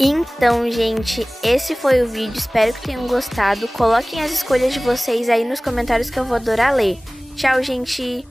Então, gente, esse foi o vídeo. Espero que tenham gostado. Coloquem as escolhas de vocês aí nos comentários que eu vou adorar ler. Tchau, gente!